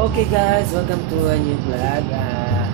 Okay guys, welcome to a new vlog. Ah,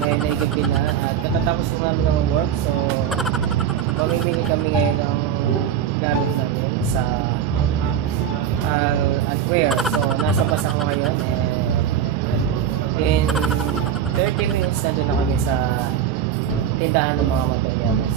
ngayon ay gabi na at katatapos ko namin ng work so mamimili kami ngayon ng gamit namin sa uh, Adware. So nasa bus ako ngayon and in 30 minutes na doon na kami sa tindahan ng mga materials.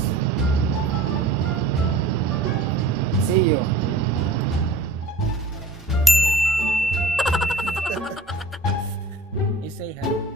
See you! से ही है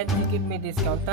And you give me discount,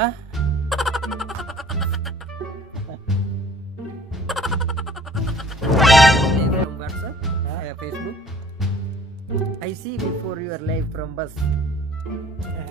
WhatsApp, Huh? uh, Facebook. I see before you are live from bus.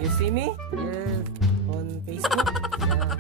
You see me Yes. on Facebook? Yeah.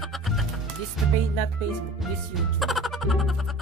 This page, not Facebook. This YouTube.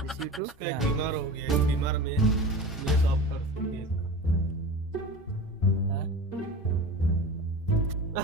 This YouTube. एक बीमार हो गया बीमार में मैं सॉफ्ट कर सकती है May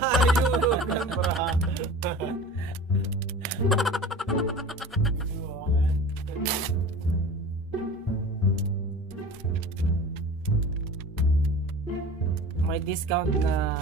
discount na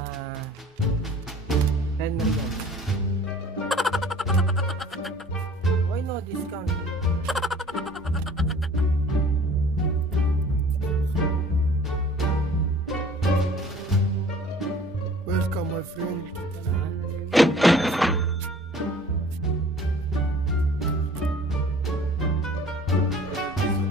10 million. Why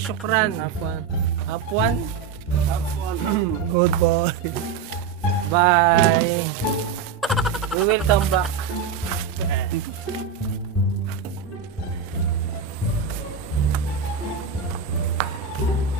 Syukran. Apuan. Apuan. Goodbye. Bye. We will come back.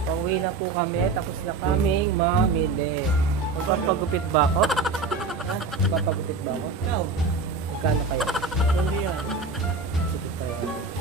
Pauwi na po kami. Tapos na kaming mamili. Magpapagupit ba ako? Ha? Magpapagupit ba ako? Ikaw. Magkano kaya? Hindi yan. Sige tayo.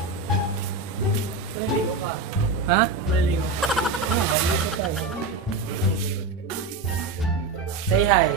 Ha? Maliligo. Oh, maliligo tayo. Say hi.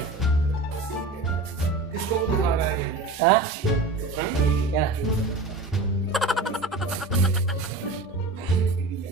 Gusto ko kumakain. Ha? Ha? Yeah.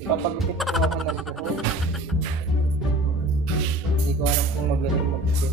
Papagupit ko ako ng buko. Hindi ko alam kung magaling magupit.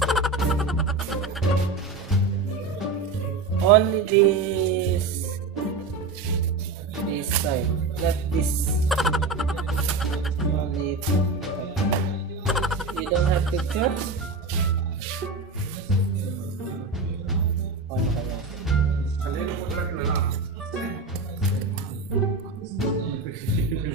Only this this side. Not this Only you don't have picture? Ano kaya?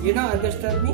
You don't understand me?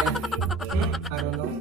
Kaya? Hmm? Marunong?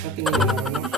Sa tingin mo marunong?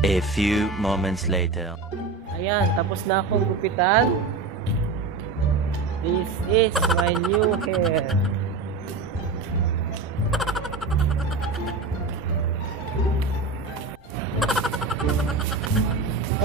A few moments later. Ayan, tapos na akong gupitan. This is my new hair.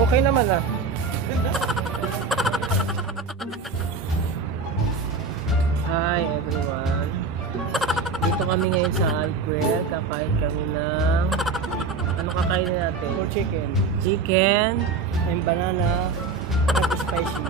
Okay naman ah. Hi everyone. Nandito kami ngayon sa Alquel. Kakain kami ng... Kakainin natin? For chicken. Chicken. And banana. Tapos spicy.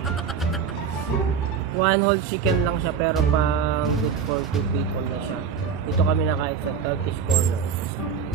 One whole chicken lang siya pero pang good for two people na siya. Dito kami nakain sa Turkish Corner.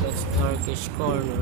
That's Turkish Corner.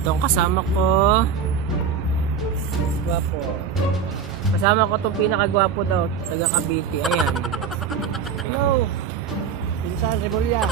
Ito ang kasama ko. Gwapo. Kasama ko itong pinakagwapo daw. Taga Cavite. Ayan. Hello! Pinsan, Rebolya.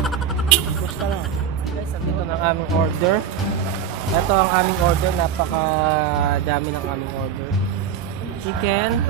Gusto na. Guys, dito na ang aming order. Ito ang aming order. Napaka dami ng aming order. Chicken.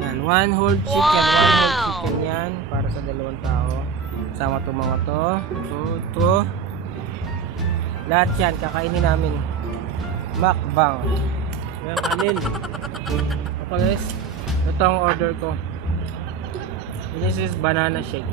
Yan, one whole chicken. One whole chicken yan. Para sa dalawang tao. Sama itong mga to. Ito, ito. Lahat yan, kakainin namin. Makbang. Yan, kanin. Okay guys, ito ang order ko. This is banana shake.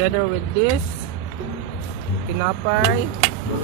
Together with this, tinapay,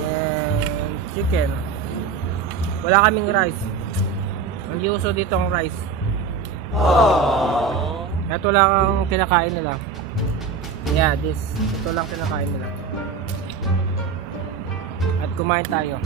and chicken. Wala kaming rice. Ang uso dito ang rice. Ito lang ang kinakain nila. Yeah, this. Ito lang kinakain nila. At kumain tayo.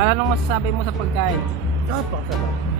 Ano nang masasabi mo sa pagkain? Napakasarap.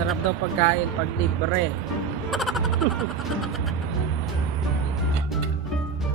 Sarap daw pagkain pag libre.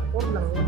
Or lang yun.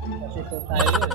Kasi ito tayo eh.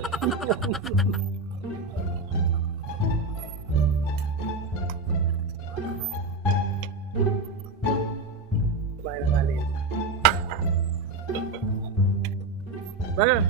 Brother,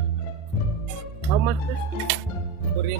how much this?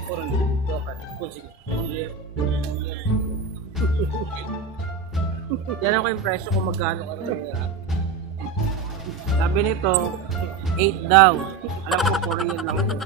Foreign. Okay. Sige. Yan ako yung presyo kung magkano ka Sabi nito, 8 daw. Alam ko, Korean lang to.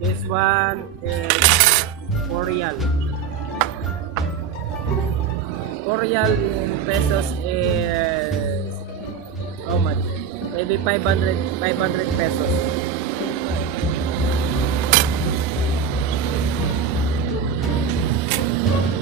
This one is Korean. Korean pesos is how much? Maybe 500 500 pesos.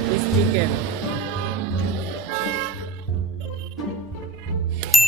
This chicken.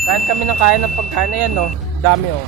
Kain kami ng kain ng pagkain na yan, no? Dami, oh.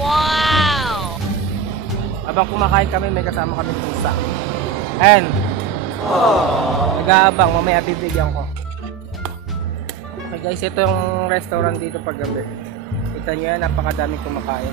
Wow! Habang kumakain kami, may kasama kami pusa. And, nag-aabang, mamaya bibigyan ko. Guys, ito yung restaurant dito paggabi. Kita nyo yan, napakadaming kumakain.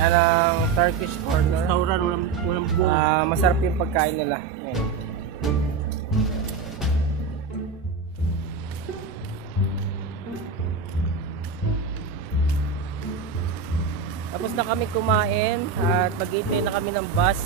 Yan ang Turkish corner. Restaurant, walang, walang buong. Ah, masarap yung pagkain nila. Ayan. Tapos na kami kumain at maghihintay na kami ng bus.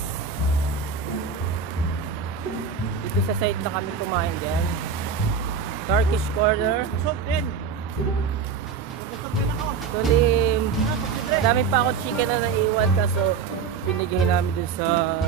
Dito sa side na kami kumain dyan. Turkish corner. Busog din. Busog pa ako chicken na naiwan kaso binigay namin dun sa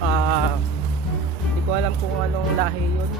ah hindi ko alam kung anong lahi yun.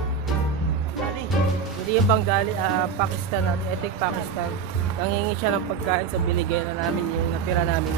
Dali. Hindi yung Bengali, ah, Pakistan, ethnic Pakistan. Nangingi siya ng pagkain sa binigay na namin yung natira namin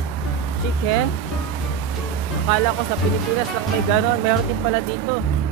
chicken. Akala ko sa Pilipinas lang may ganon, meron din pala dito.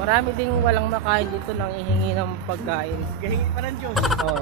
Marami ding walang makain dito nang ihingi ng pagkain. Gahingi pa ng Diyos. Oh.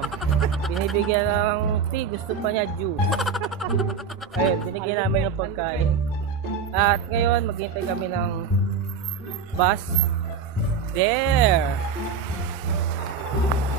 Binibigyan ng tea, gusto pa niya juice. Ayun, binigyan namin ng pagkain. At ngayon, maghintay kami ng bus. There!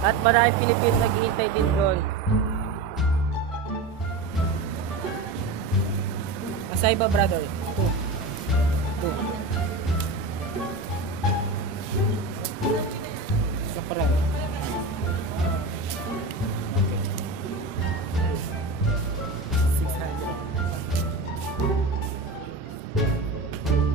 At maraming Pilipino naghihintay din doon. Asay ba, brother? Two. Two.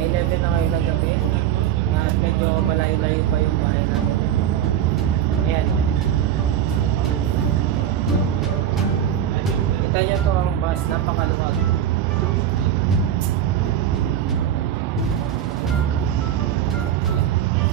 11 na ngayon ng gabi. At medyo malayo-layo pa yung bahay namin. Ayan. Ganyan to ang bus, napakaluwag.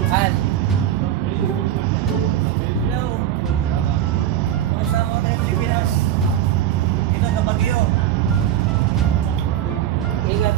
Al,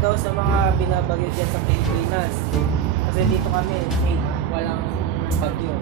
daw sa mga binabagyo dyan sa Pilipinas. Kasi dito kami, safe, walang bagyo.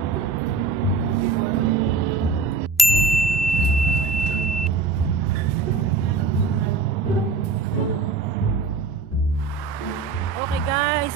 Okay guys,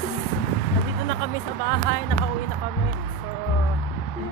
nandito na kami sa bahay, nakauwi na kami. So,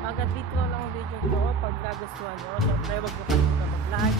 hanggang dito lang ang video ko. Pag nagustuhan nyo, syempre wag mo kalimutan mag-like,